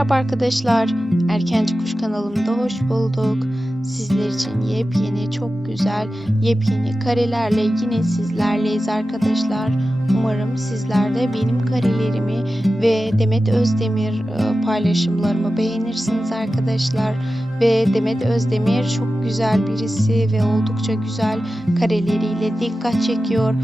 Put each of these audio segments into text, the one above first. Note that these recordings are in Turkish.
Merhaba arkadaşlar. Erkenci Kuş kanalımda hoş bulduk. Sizler için yepyeni, çok güzel, yepyeni karelerle yine sizlerleyiz arkadaşlar. Umarım sizler de benim karelerimi ve Demet Özdemir e, paylaşımlarımı beğenirsiniz arkadaşlar. Ve Demet Özdemir çok güzel birisi ve oldukça güzel kareleriyle dikkat çekiyor.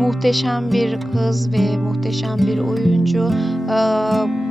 Muhteşem bir kız ve muhteşem bir oyuncu.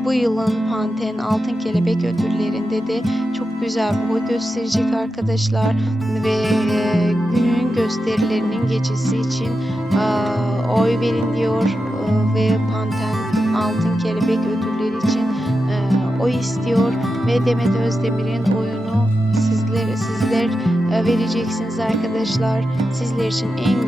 Bu yılın Panten Altın Kelebek ödüllerinde de çok güzel boy gösterecek arkadaşlar ve e, günün gösterilerinin gecesi için e, oy verin diyor e, ve Panten Altın Kelebek ödülleri için e, oy istiyor ve Demet Özdemir'in oyunu sizler sizler e, vereceksiniz arkadaşlar. Sizler için en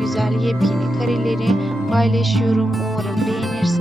güzel yepyeni kareleri paylaşıyorum. Umarım beğenirsiniz.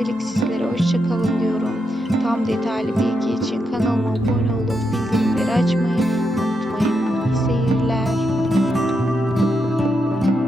Şimdilik sizlere hoşça kalın diyorum. Tam detaylı bilgi için kanalıma abone olup bildirimleri açmayı